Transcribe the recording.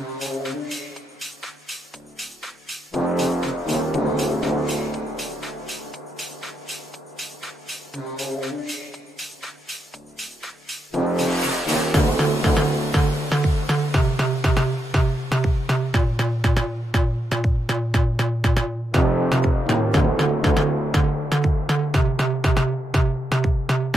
No.